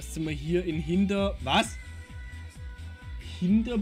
Erst sind wir hier in Hinter... Was? Hinter...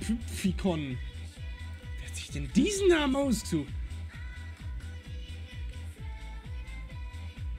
Pfyfikon. Wer hat sich denn diesen Namen ausgesucht?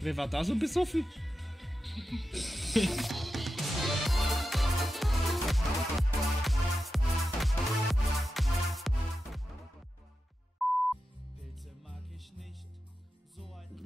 Wer war da so besoffen?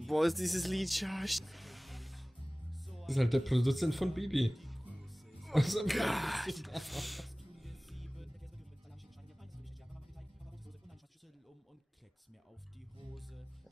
Boah, ist dieses Lied scheiße. Das ist halt der Produzent von Bibi. Also,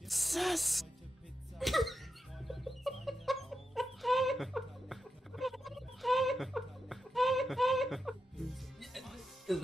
Was? Sag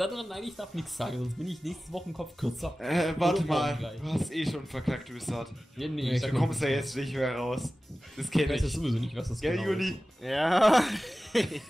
doch nein, ich darf nichts sagen, sonst bin ich nächste Woche Kopf kürzer. Äh, warte mal. gleich. Du hast eh schon verkackt, du bist hart. Ja, nee, ich ich Du kommst ja jetzt nicht mehr raus. Das ich kenne weiß ja ich. sowieso nicht, was das Gell, genau Juli? Ja. ich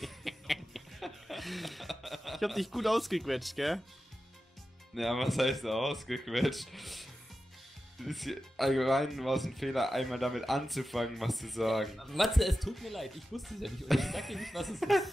hab dich gut ausgequetscht, gell? Ja, was heißt ausgequetscht? Das ist hier, allgemein war es ein Fehler, einmal damit anzufangen, was zu sagen. ist. Matze, es tut mir leid, ich wusste es ja nicht und ich sag dir nicht, was es ist.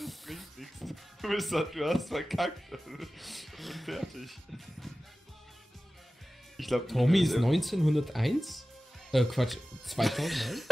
Das bringt nichts. Du bist halt, du hast verkackt. Und fertig. Ich glaube, Tommy ist 1901? Äh, Quatsch, 2001?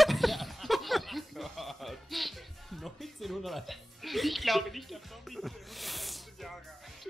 1900. Ich glaube nicht, dass Tommy 15 Jahre alt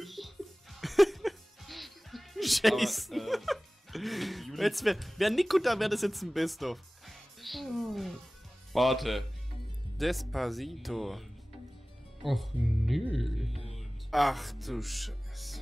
ist. Scheiße. Aber, äh, Jetzt wär, wär Nico da, wäre das jetzt ein Best-of. warte. Despacito. Och nö. Ach du Scheiße.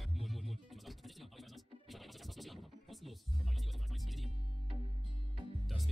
Das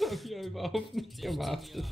hab ich ja überhaupt nicht erwartet.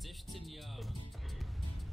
16 Jahre.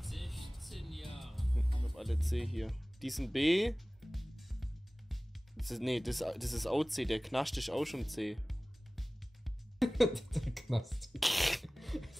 16 Jahre. Ich hab alle C hier. Diesen B. Das ist, nee, das, das ist auch C. Der Knast ist auch schon C. Der Knast.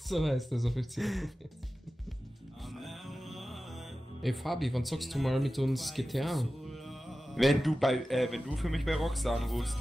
So heißt das offiziell. Ey Fabi, wann zockst du mal mit uns GTA? Wenn du bei, äh, wenn du für mich bei Rockstar anrufst.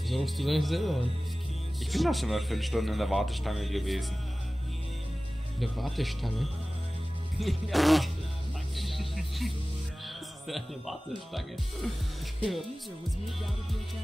Wieso rufst du da nicht selber an? Ich bin da schon mal fünf Stunden in der Wartestange gewesen. In der Wartestange? ja. Das ist eine Wartestange.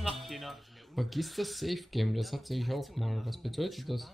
Ach, den hab ich mir Vergiss das Safe Game, das hatte ich auch mal. Was bedeutet das?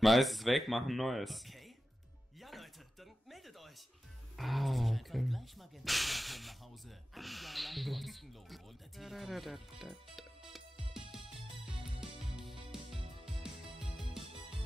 Meistens weg, machen Neues. Okay? Ja, Leute, dann meldet euch. Ah, okay.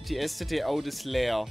Die STD Out ist leer.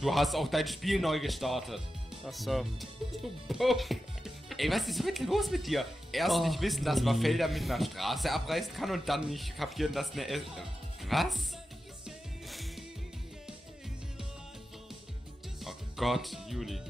Du hast auch dein Spiel neu gestartet. Achso. Ey, was ist heute los mit dir? Erst Oh, nicht wissen, dass man Felder mit einer Straße abreißen kann und dann nicht kapieren, dass eine... S was? Oh Gott, Juli.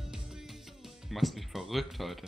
Du machst mich verrückt heute.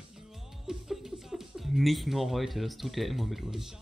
Nicht nur heute, das tut er immer mit uns.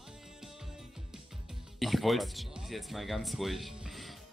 Ich Ach, wollte Quatsch. jetzt mal ganz ruhig.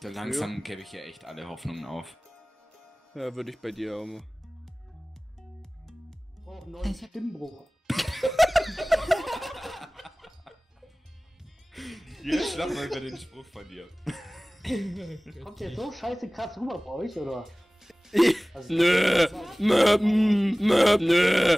So langsam gebe ich hier echt alle Hoffnungen auf. Ja, würde ich bei dir auch mal. Ich hab Stimmbruch. Jetzt lach mal über den Spruch von dir. Kommt der so scheiße krass rüber bei euch, oder? Also, Nö. Mm, nö,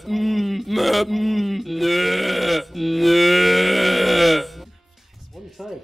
mm, mö, mm, nö, nö. Ohne Scheiß.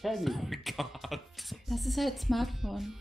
Kenny. Gott. Das ist halt Smartphone.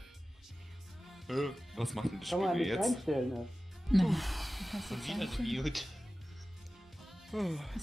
Was macht denn das Kann man Spiel jetzt? einstellen, ne? Nein. Du jetzt einstellen. gut.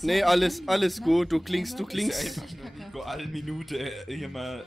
Nee, alles, alles gut. Du klingst, du Ist klingst, einfach nur Nico alle Minute äh, hier mal.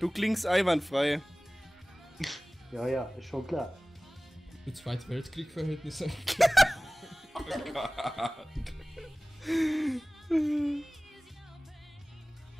du klingst einwandfrei. Ja, ja, ist schon klar. Für Zweite Weltkrieg-Verhältnisse. Oh Gott.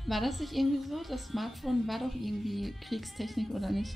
War das nicht irgendwie so? Das Smartphone war doch irgendwie Kriegstechnik oder nicht?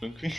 Äh,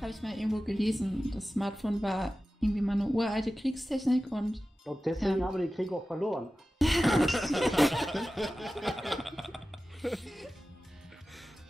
Habe ich mal irgendwo gelesen. Das Smartphone war irgendwie mal eine uralte Kriegstechnik und Ich glaube, deswegen Ja. haben wir den Krieg auch verloren.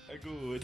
Ja, gut.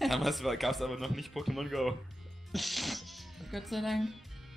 Damals war- gab's aber noch nicht Pokémon Go. Gott sei Dank.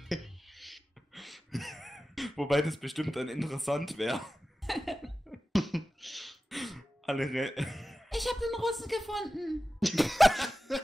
Wobei das bestimmt dann interessant wäre. Alle Re Ich habe den Russen gefunden.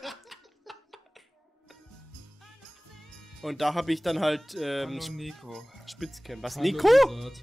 Und da habe ich dann halt ähm, Hallo Nico. Spitzcam. Was, Hallo, Nico? Wizard.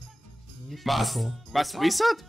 Nicht Was? Nico. Was, Wizard?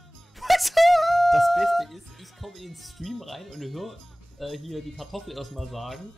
Was? Das Beste ist, ich komme in den Stream rein und höre äh, hier die Kartoffel erstmal sagen,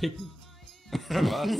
ficken. Was?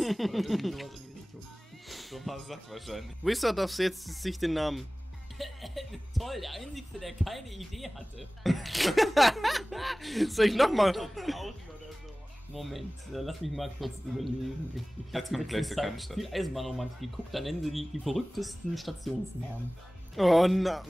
So ein paar Sack wahrscheinlich. Wizard darf jetzt sich den Namen. Toll, der Einzige, der keine Idee hatte. Soll ich nochmal? Moment, äh, lass mich mal kurz überlegen. Ich, ich Jetzt kommt gleich der Zeit Cannstatt. viel Eisenbahnromantik geguckt, da nennen sie die, die verrücktesten Stationsnamen. Oh na.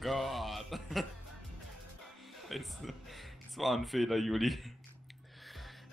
Gott. Scheiße. Das war ein Fehler, Juli.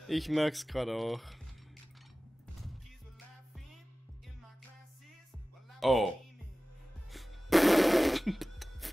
Ich merk's gerade auch. Oh.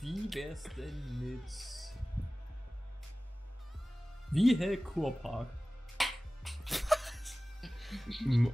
Wie wär's denn mit... Wie hell Kurpark?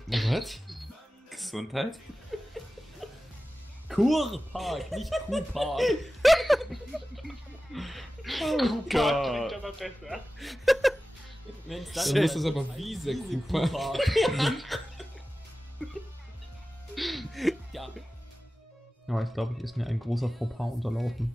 Was? Gesundheit? Kurpark, nicht Kuhpark. Oh Gott. aber besser. Wenn's Dann muss es aber Wiese Kuhpark. ja. Ja, ich glaube, ich ist mir ein großer Fauxpas unterlaufen.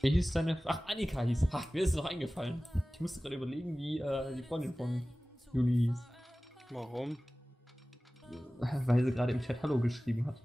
Wie hieß deine... Ach, Annika hieß. Ach, mir ist es noch eingefallen. Ich musste gerade überlegen, wie äh, die Freundin von Juli hieß. Warum? Weil sie gerade im Chat Hallo geschrieben hat.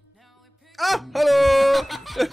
Ah, hallo!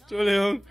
Entschuldigung.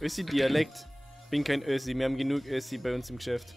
Össi-Dialekt. Bin kein Össi, wir haben genug Össi bei uns im Geschäft.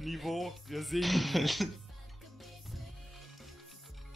Niveau, wir singen.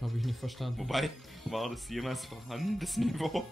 Habe ich nicht verstanden. Wobei, war das jemals vorhanden, das Niveau?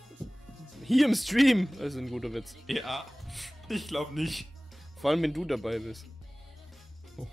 Hier im Stream! Also ein guter Witz. Ja, ich glaube nicht. Vor allem, wenn du dabei bist. Oh,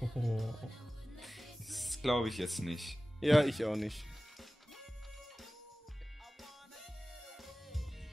Das glaube ich jetzt nicht. Ja, ich auch nicht.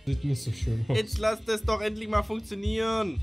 Sieht nicht so schön aus. Jetzt lass das doch endlich mal funktionieren!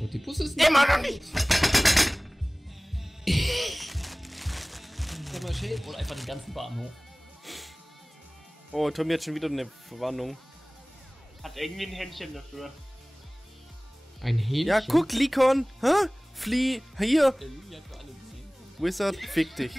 Und die Bus ist Immer noch nicht! Oder einfach den ganzen Bahnhof. Oh, Tommy hat schon wieder eine Verwarnung. Hat irgendwie ein Händchen dafür. Ein Hähnchen. Ja, guck, Likon! Hä? Flieh! Hier! Der Juli hat für alle gesehen. Wizard, fick dich.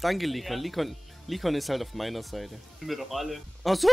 Danke, Likon. Likon. Likon ist halt auf meiner Seite. Sind wir doch alle. Ach so?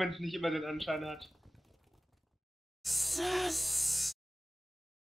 Wenn es nicht immer den Anschein hat. Sass.